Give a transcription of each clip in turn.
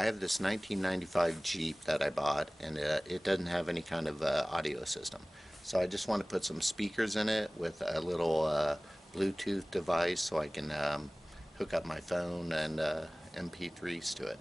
I have this 1995 Jeep that I bought, and uh, it doesn't have any kind of uh, audio system. So I just want to put some speakers in it with a little uh, Bluetooth device so I can um, hook up my phone and uh, MP3s to it.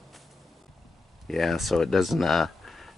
Yeah, so it doesn't uh,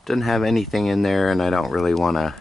doesn't have anything in there, and I don't really want to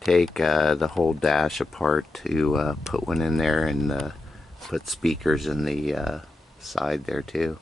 take uh, the whole dash apart to put one in there and put speakers in the side there too.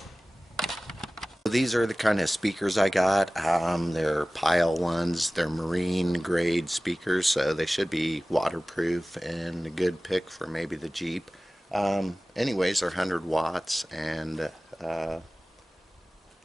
These are the kind of speakers I got. Um, they're Pyle ones. They're marine grade speakers, so they should be waterproof and a good pick for maybe the Jeep. Um, anyways, they're 100 watts and uh,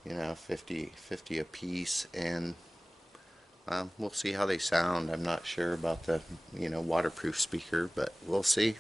you know 50 50 a piece, and um, we'll see how they sound. I'm not sure about the you know waterproof speaker, but we'll see.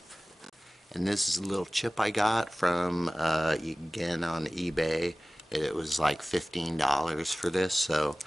And this is a little chip I got from uh, again on eBay. It was like $15 for this, so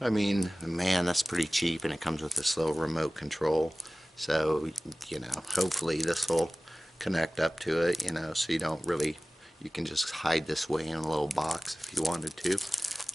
I mean, man, that's pretty cheap, and it comes with this little remote control. So, you know, hopefully this will connect up to it, you know, so you don't really, you can just hide this way in a little box if you wanted to.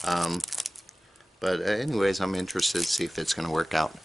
Um, but anyways, I'm interested to see if it's going to work out.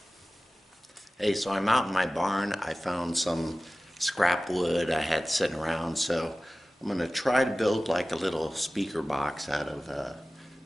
Hey, so I'm out in my barn. I found some scrap wood I had sitting around, so I'm going to try to build like a little speaker box out of uh,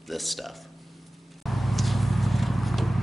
this stuff.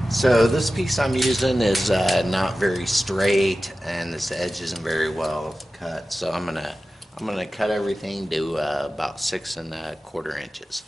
So this piece I'm using is uh, not very straight and this edge isn't very well cut. So I'm gonna I'm gonna cut everything to uh, about six and a quarter inches.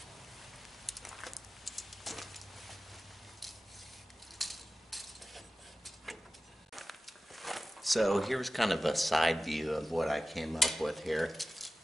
So here's kind of a side view of what I came up with here.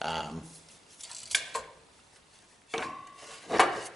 Um,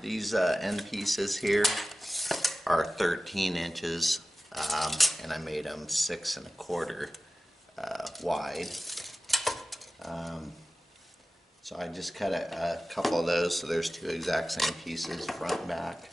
these uh, end pieces here are 13 inches, um, and I made them six and a quarter uh, wide. Um, so I just cut a, a, couple of those, so there's two exact same pieces, front and back.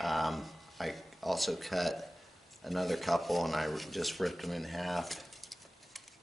Um, I also cut another couple, and I just ripped them in half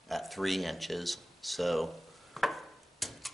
at three inches. So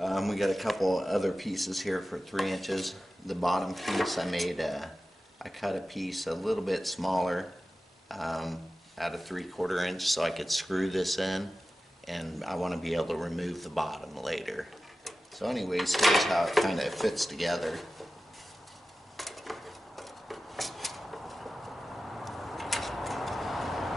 um, we got a couple other pieces here for three inches. The bottom piece I made, a, I cut a piece a little bit smaller um, at a three quarter inch so I could screw this in and I want to be able to remove the bottom later. So anyways, here's how it kind of fits together.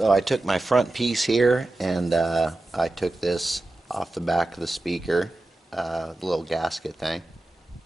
So I took my front piece here and uh, I took this off the back of the speaker, uh, the little gasket thing.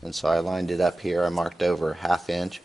And so I lined it up here. I marked over a half inch.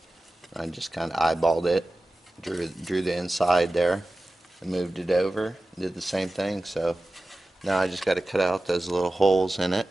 I just kind of eyeballed it, drew, drew the inside there, and moved it over. Did the same thing. So now I just got to cut out those little holes in it.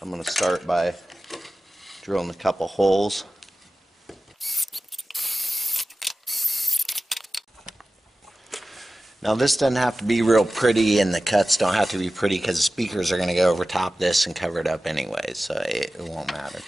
I'm going to start by drilling a couple holes Now this doesn't have to be real pretty and the cuts don't have to be pretty because the speakers are going to go over top this and cover it up anyway, so it, it won't matter.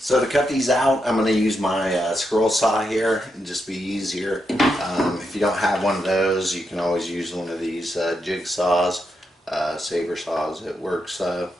So to cut these out, I'm going to use my uh, scroll saw here and just be easier. Um, if you don't have one of those, you can always use one of these uh, jig saws, uh, saber saws. It works uh,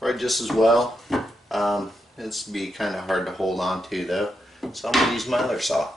right just as well. Um, it's be kind of hard to hold on to though. So I'm going to use my other saw.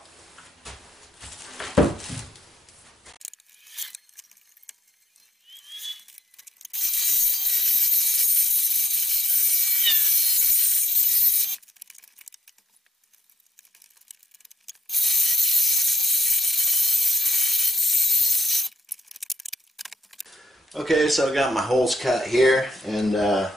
Okay, so I got my holes cut here and uh,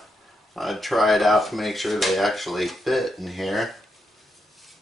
I it out to make sure they actually fit in here.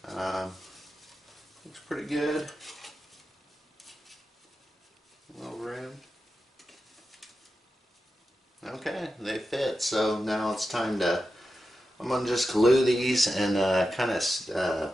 Um, looks pretty good. A little room. Okay, they fit. So now it's time to, I'm going to just glue these and uh, kind of uh,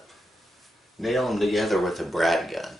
nail them together with a brad gun.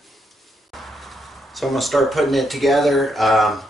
So I'm going to start putting it together. Um,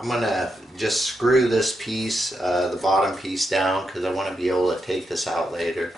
I'm to just screw this piece, uh, the bottom piece down because I want to be able to take this out later.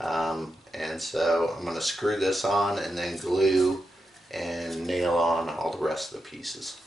Um, and so I'm to screw this on and then glue and nail on all the rest of the pieces.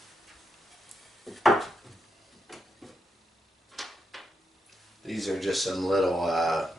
These are just some little uh,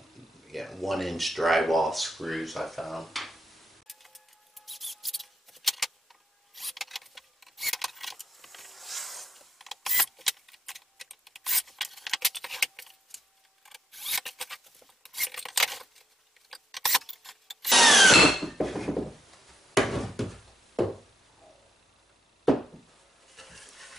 yeah, one inch drywall screws I found.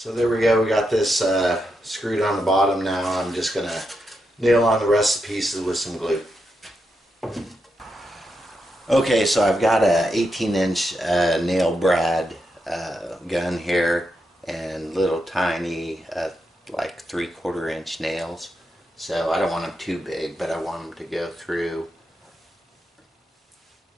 So there we go, we got this uh, screwed on the bottom now. I'm just gonna nail on the rest of the pieces with some glue. Okay, so I've got a 18 inch uh, nail brad uh, gun here and little tiny uh, like three quarter inch nails. So I don't want them too big, but I want them to go through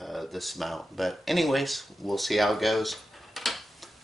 uh, this amount. But anyways, we'll see how it goes.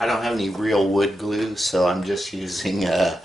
I don't have any real wood glue, so I'm just using uh,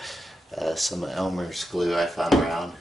uh, some Elmer's glue I found around.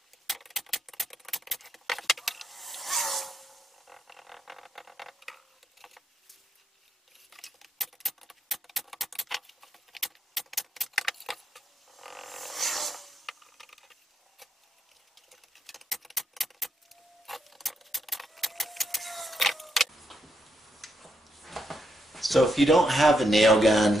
So if you don't have a nail gun,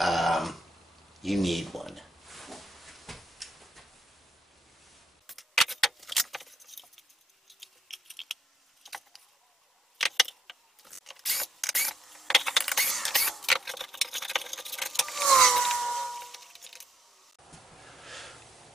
um, you need one.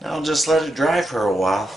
I'll just let it dry for a while.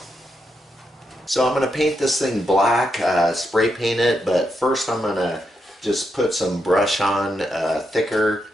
So I'm going to paint this thing black, uh, spray paint it, but first I'm going to just put some brush on uh, thicker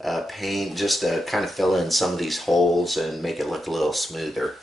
uh, paint just to kind of fill in some of these holes and make it look a little smoother.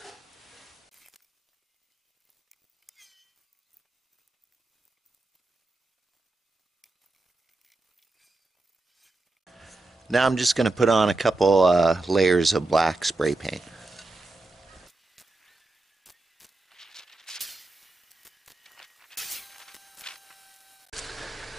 Now I'm just going to put on a couple uh, layers of black spray paint.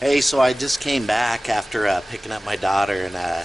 Hey, so I just came back after uh, picking up my daughter, and uh,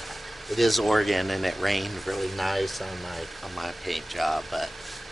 it is Oregon, and it rained really nice on my on my paint job, but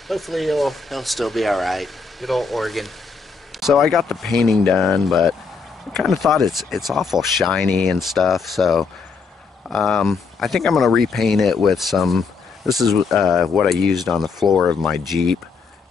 hopefully it'll it'll still be all right. Good old Oregon. So I got the painting done, but I kind of thought it's it's awful shiny and stuff. So um, I think I'm gonna repaint it with some. This is uh, what I used on the floor of my Jeep,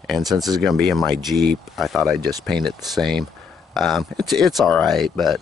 and since it's gonna be in my Jeep, I thought I'd just paint it the same. Um, it's it's all right, but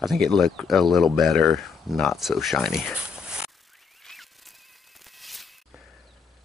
I think it looked a little better, not so shiny.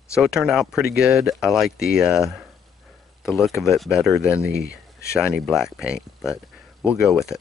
So it turned out pretty good. I like the uh, the look of it better than the shiny black paint, but we'll go with it.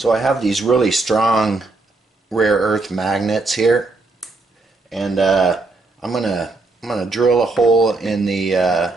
So I have these really strong rare earth magnets here. And uh, I'm gonna I'm gonna drill a hole in the uh,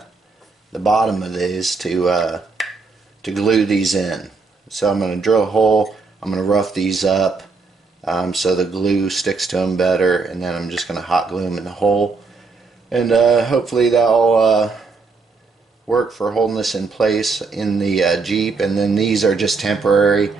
the bottom of these to uh, to glue these in. So I'm gonna drill a hole. I'm gonna rough these up um, so the glue sticks to them better. And then I'm just gonna hot glue them in the hole. And uh, hopefully that'll uh, work for holding this in place in the uh, Jeep. And then these are just temporary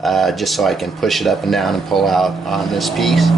uh, just so I can push it up and down and pull out on this piece.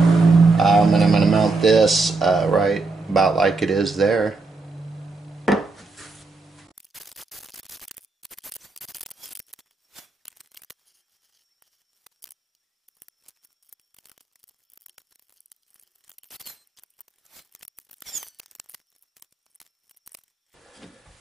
Um, and I'm going to mount this uh, right about like it is there.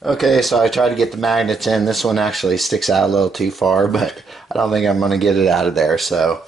Okay, so I tried to get the magnets in. This one actually sticks out a little too far, but I don't think I'm going to get it out of there. So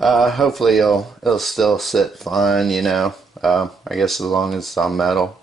uh, hopefully it'll, it'll still sit fine, you know. Uh, I guess as long as it's on metal.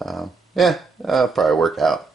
Uh, yeah, it'll probably work out.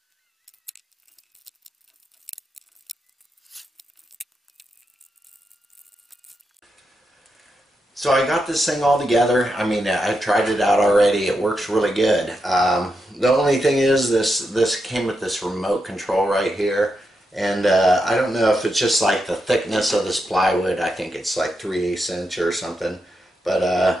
So I got this thing all together. I mean, I tried it out already. It works really good. Um, the only thing is this this came with this remote control right here. And uh, I don't know if it's just like the thickness of this plywood. I think it's like 3 eighths inch or something. But uh,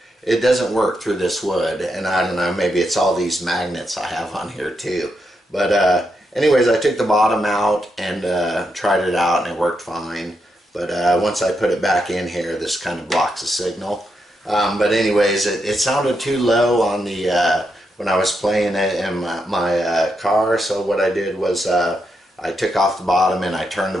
it doesn't work through this wood. And I don't know, maybe it's all these magnets I have on here too. But uh, anyways, I took the bottom out and uh, tried it out and it worked fine. But uh, once I put it back in here, this kind of blocks the signal. Um, but anyways, it, it sounded too low on the uh, when I was playing it in my, my uh, car. So what I did was uh, I took off the bottom and I turned the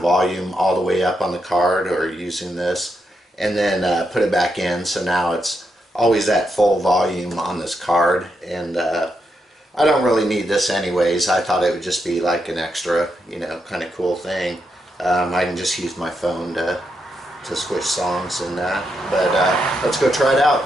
volume all the way up on the card or using this, and then uh, put it back in. So now it's always that full volume on this card, and uh, I don't really need this anyways. I thought it would just be like an extra, you know, kind of cool thing. Um, I can just use my phone to to switch songs and that. But uh, let's go try it out.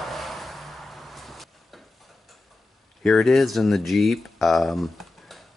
Here it is in the Jeep, um,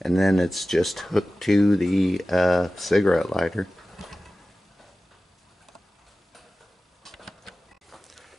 and then it's just hooked to the uh, cigarette lighter.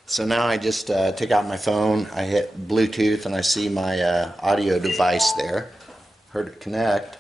So now I just uh, take out my phone, I hit Bluetooth, and I see my uh, audio device there. Heard it connect.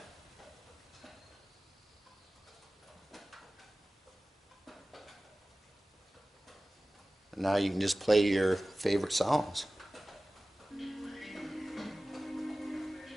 Now you can just play your favorite songs.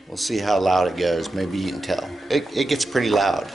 We'll see how loud it goes. Maybe you can tell. It, it gets pretty loud.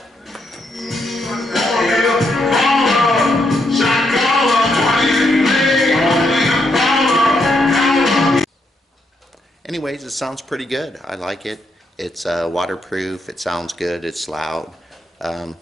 Anyways, it sounds pretty good. I like it. It's uh, waterproof. It sounds good. It's loud. Um,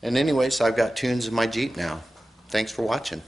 and anyways, I've got tunes in my Jeep now. Thanks for watching.